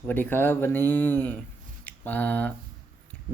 สวัสดีครับวันนี้มา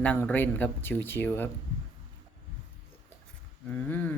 นั่งเล่นครับชิวๆครับ อืม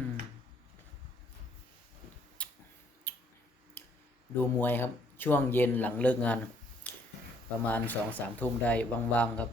ดูมวยครับ ช่วงเย็นหลังเลิกงาน ประมาณสองสามทุ่มได้ว่างๆครับ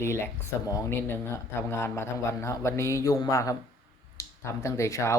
รีแลกสมองนิดนึงฮะทำงานมาทั้งวันฮะวันนี้ยุ่งมากครับทำตั้งแต่เช้า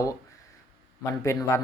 มันเป็นวัน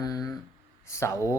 เสาร์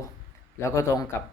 แล้วก็ตรงกับ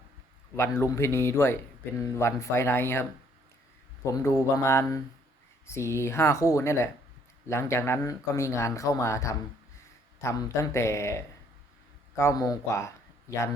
วันลุมพินีด้วย เป็นวันไฟไนท์ครับ ผมดูประมาณสี่ห้าคู่นี่แหละ หลังจากนั้นก็มีงานเข้ามาทำทำตั้งแต่เก้าโมงกว่า ยัน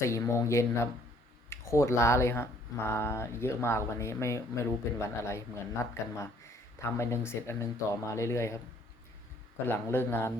สี่โมงเย็นครับ โคตรล้าเลยฮะ มาเยอะมากวันนี้ไม่ไม่รู้เป็นวันอะไร เหมือนนัดกันมาทำไปหนึ่งเสร็จอันหนึงต่อมาเรื่อยๆครับ ก็หลังเลิกงาน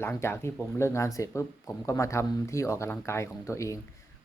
หลังจากที่ผมเลิกงานเสร็จปุ๊บผมก็มาทำที่ออกกำลังกายของตัวเอง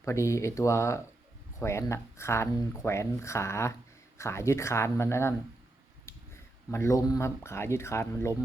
พอดีไอตัวแขวนนะคานแขวนขาขายึดคานมันนั่นมันล้มครับขายึดคานมันล้ม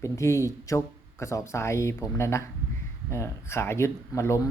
เป็นที่ชกกระสอบทรายผมนั่นนะเออขายึดมันล้ม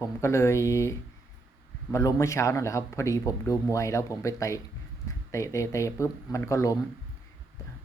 ผมก็เลยมันล้มเมื่อเช้านั่นแหละครับ พอดีผมดูมวยแล้วผมไปเตะเตะเตะเตะปุ๊บมันก็ล้ม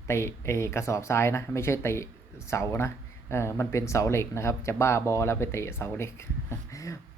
เตะเอกระสอบทรายนะ ไม่ใช่เตะเสานะ เออมันเป็นเสาเหล็กนะครับ จะบ้าบอแล้วไปเตะเสาเหล็ก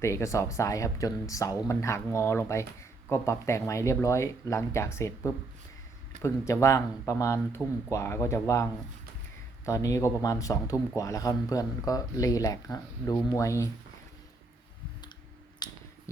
เตะกระสอบทรายครับ จนเสามันหักงอลงไป ก็ปรับแต่งใหม่เรียบร้อย หลังจากเสร็จปุ๊บเพิ่งจะว่างประมาณทุ่มกว่าก็จะว่าง ตอนนี้ก็ประมาณสองทุ่มกว่าแล้วครับเพื่อนก็รีแลกซ์ฮะดูมวย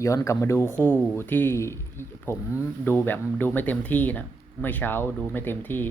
ย้อนกลับมาดูคู่ที่ผมดูแบบดูไม่เต็มที่นะเมื่อเช้าดูไม่เต็มที่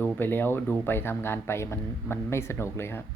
ดูไปแล้วดูไปทำงานไปมันมันไม่สนุกเลยครับ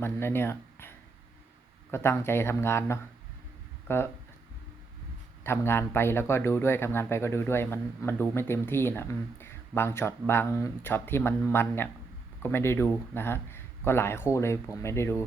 มันนะเนี่ย ก็ตั้งใจทำงานเนาะก็ทำงานไปแล้วก็ดูด้วยทำงานไปก็ดูด้วย มันมันดูไม่เต็มที่นะบางช็อตบางช็อตที่มันมันเนี่ย ก็ไม่ได้ดูนะฮะก็หลายคู่เลยผมไม่ได้ดู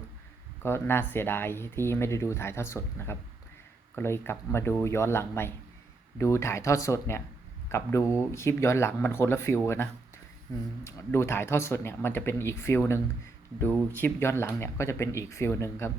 ก็น่าเสียดายที่ไม่ได้ดูถ่ายทอดสดนะครับ ก็เลยกลับมาดูย้อนหลังใหม่ ดูถ่ายทอดสดเนี่ยกับดูคลิปย้อนหลังมันคนละฟิลกันนะดูถ่ายทอดสดเนี่ยมันจะเป็นอีกฟิลหนึ่ง ดูคลิปย้อนหลังเนี่ยก็จะเป็นอีกฟิลหนึ่งครับ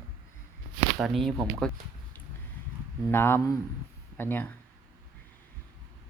ตอนนี้ผมก็น้ำอันเนี้ย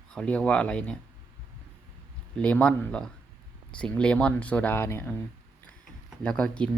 เขาเรียกว่าอะไรเนี่ย เลมอนเหรอ สิงเลมอนโซดาเนี่ยแล้วก็กิน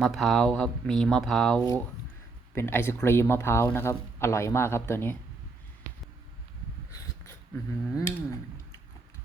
มะพร้าวครับ มีมะพร้าวเป็นไอศครีมมะพร้าวนะครับ อร่อยมากครับตัวนี้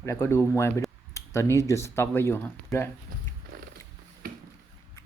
แล้วก็ดูมวยไปด้วย ตอนนี้หยุดสต็อปไว้อยู่ฮะด้วย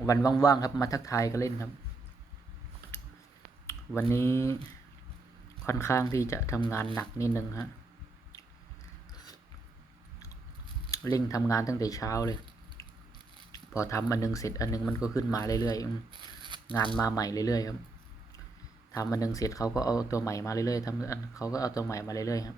วันว่างๆครับ มาทักทายก็เล่นครับ วันนี้ค่อนข้างที่จะทำงานหนักนิดนึงฮะเร่งทำงานตั้งแต่เช้าเลย พอทำอันหนึงเสร็จอันหนึงมันก็ขึ้นมาเรื่อยๆงานมาใหม่เรื่อยๆครับทำอันหนึงเสร็จเขาก็เอาตัวใหม่มาเรื่อยๆทำเขาก็เอาตัวใหม่มาเรื่อยๆครับ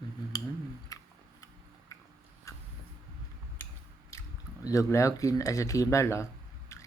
อือหือ ดึกแล้วกินไอศครีมได้เหรอ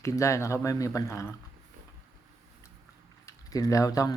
กินได้นะครับ ไม่มีปัญหา กินแล้วต้อง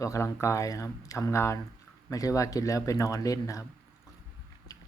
ออกกำลังกายนะครับทำงาน ไม่ใช่ว่ากินแล้วไปนอนเล่นนะครับ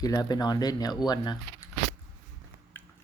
กินแล้วไปนอนเล่นเนี่ยอ้วนนะ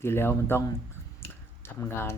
กินแล้วมันต้องทำงาน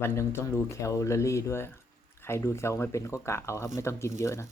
วันหนึ่งต้องดูแคลอรี่ด้วย ใครดูแคลไม่เป็นก็กะเอาครับ ไม่ต้องกินเยอะนะ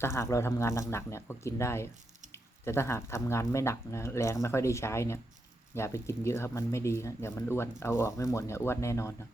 ถ้าหากเราทำงานหนักๆเนี่ยก็กินได้ แต่ถ้าหากทำงานไม่หนักนะแรงไม่ค่อยได้ใช้เนี่ย อย่าไปกินเยอะครับมันไม่ดีนะเดี๋ยวมันอ้วนเอาออกไม่หมดเนี่ยอ้วนแน่นอนนะ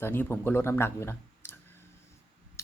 ตอนนี้ผมก็ลดน้ำหนักอยู่นะ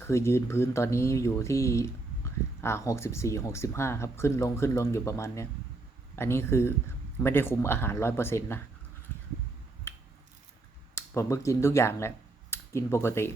คือยืนพื้นตอนนี้อยู่ที่อ่าหกสิบสี่หกสิบห้าครับขึ้นลงขึ้นลงอยู่ประมาณเนี้ยอันนี้คือไม่ได้คุมอาหารร้อยเปอร์เซ็นต์นะ ผมก็กินทุกอย่างแหละ กินปกติ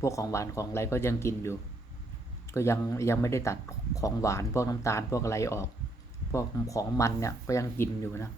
พวกของหวานของอะไรก็ยังกินอยู่ ก็ยังยังไม่ได้ตัดของหวานพวกน้ำตาลพวกอะไรออก พวกของมันเนี่ยก็ยังกินอยู่นะ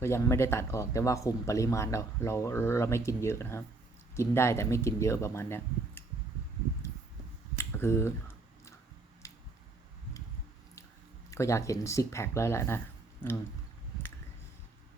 ก็ยังไม่ได้ตัดออกแต่ว่าคุมปริมาณเราเราเราไม่กินเยอะนะครับ กินได้แต่ไม่กินเยอะประมาณเนี้ยคือ ก็อยากเห็นซิกแพคแล้วแหละนะอืม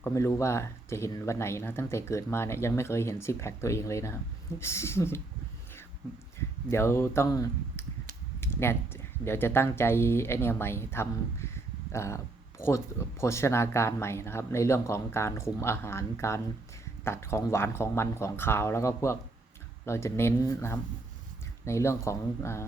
ก็ไม่รู้ว่าจะเห็นวันไหนนะ ตั้งแต่เกิดมาเนี่ยยังไม่เคยเห็นซิกแพคตัวเองเลยนะครับเดี๋ยวต้อง เนี่ยเดี๋ยวจะตั้งใจไอเนี่ยใหม่ทำอ่อโภชโภชนาการใหม่นะครับ ในเรื่องของการคุมอาหารการตัดของหวานของมันของคาวแล้วก็พวกเราจะเน้นนะครับ ในเรื่องของอา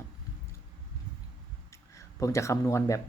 ผมจะคำนวณแบบ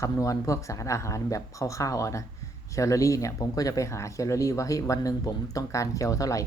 คำนวณพวกสารอาหารแบบคร่าวๆเอานะแคลอรี่เนี่ยผมก็จะไปหาแคลอรี่ว่าเฮ้ยวันหนึ่งผมต้องการแคลเท่าไหร่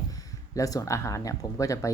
แล้วส่วนอาหารเนี่ยผมก็จะไป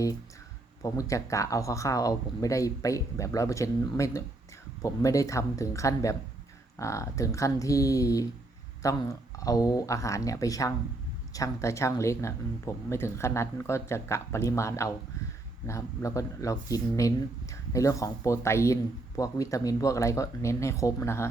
ผมจะกะเอาคร่าวๆเอาผมไม่ได้เป๊ะแบบร้อยเปอร์เซ็นต์ไม่ผมไม่ได้ทำถึงขั้นแบบถึงขั้นที่ต้องเอาอาหารเนี่ยไปชั่งชั่งแต่ชั่งเล็กนะผมไม่ถึงขั้นนั้นก็จะกะปริมาณเอานะครับแล้วก็เรากินเน้นในเรื่องของโปรตีนพวกวิตามินพวกอะไรก็เน้นให้ครบนะฮะ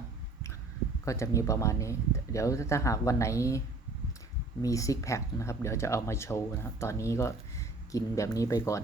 ก็จะมีประมาณนี้ เดี๋ยวถ้าหากวันไหนมีซิกแพคนะครับ เดี๋ยวจะเอามาโชว์นะครับ ตอนนี้ก็กินแบบนี้ไปก่อน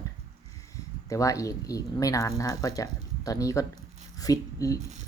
แต่ว่าอีกอีกไม่นานนะฮะก็จะตอนนี้ก็ฟิต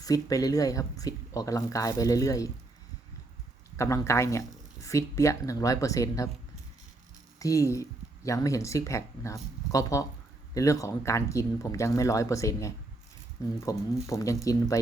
ฟิตไปเรื่อยๆครับฟิตออกกำลังกายไปเรื่อยๆกำลังกายเนี่ยฟิตเปี้ยหนึ่งร้อยเปอร์เซ็นต์ครับ ที่ยังไม่เห็นซิกแพคนะครับ ก็เพราะในเรื่องของการกินผมยังไม่ร้อยเปอร์เซ็นต์ไงผมผมยังกินไป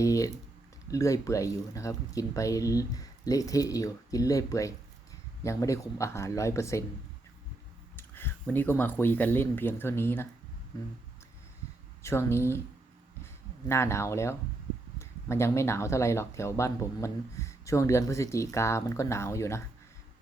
เรื่อยเปื่อยอยู่นะครับ กินไปเละเทะอยู่กินเรื่อยเปื่อย ยังไม่ได้คุมอาหารร้อยเปอร์เซ็นต์วันนี้ก็มาคุยกันเล่นเพียงเท่านี้นะอืม ช่วงนี้หน้าหนาวแล้ว มันยังไม่หนาวเท่าไรหรอกแถวบ้านผมมันช่วงเดือนพฤศจิกามันก็หนาวอยู่นะ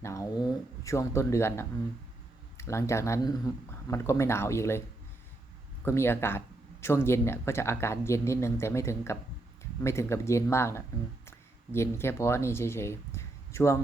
หนาวช่วงต้นเดือนนะหลังจากนั้นมันก็ไม่หนาวอีกเลย ก็มีอากาศช่วงเย็นเนี่ยก็จะอากาศเย็นนิดนึงแต่ไม่ถึงกับไม่ถึงกับเย็นมากนะเย็นแค่เพราะนี่เฉยๆช่วง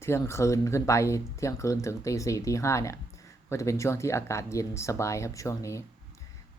เที่ยงคืนขึ้นไปเที่ยงคืนถึงตีสี่ตีห้าเนี่ย ก็จะเป็นช่วงที่อากาศเย็นสบายครับช่วงนี้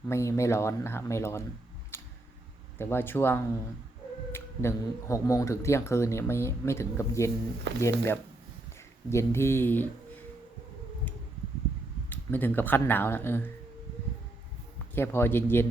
ไม่ไม่ร้อนนะฮะไม่ร้อน แต่ว่าช่วงหนึ่งหกโมงถึงเที่ยงคืนเนี่ยไม่ไม่ถึงกับเย็นเย็นแบบเย็นที่ ไม่ถึงกับขั้นหนาวนะเออแค่พอเย็นเย็น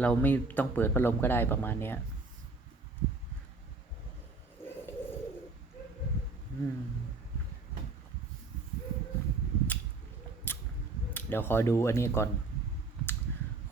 เราไม่ต้องเปิดพัดลมก็ได้ประมาณเนี้ยเดี๋ยวขอดูอันนี้ก่อน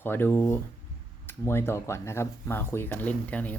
ขอดูมวยต่อก่อนนะครับ มาคุยกันเล่นเท่านี้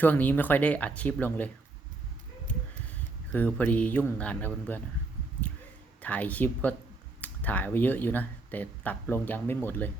ช่วงนี้ไม่ค่อยได้อัดคลิปลงเลย คือพอดียุ่งงานครับเพื่อนๆ ถ่ายคลิปก็ถ่ายไว้เยอะอยู่นะ แต่ตัดลงยังไม่หมดเลย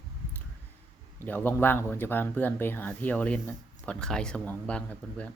เดี๋ยวว่างๆผมจะพาเพื่อนไปหาเที่ยวเล่นนะผ่อนคลายสมองบ้างครับเพื่อน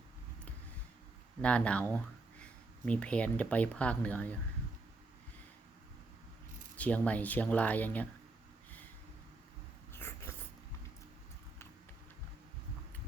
ๆ หน้าหนาวมีแผนจะไปภาคเหนืออยู่ เชียงใหม่เชียงรายอย่างเงี้ย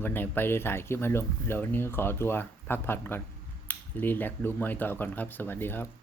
วันไหนไปเลยถ่ายคลิปให้ลง เดี๋ยววันนี้ขอตัวพักผ่อนก่อน รีแลกซ์ดูมวยต่อก่อนครับ สวัสดีครับ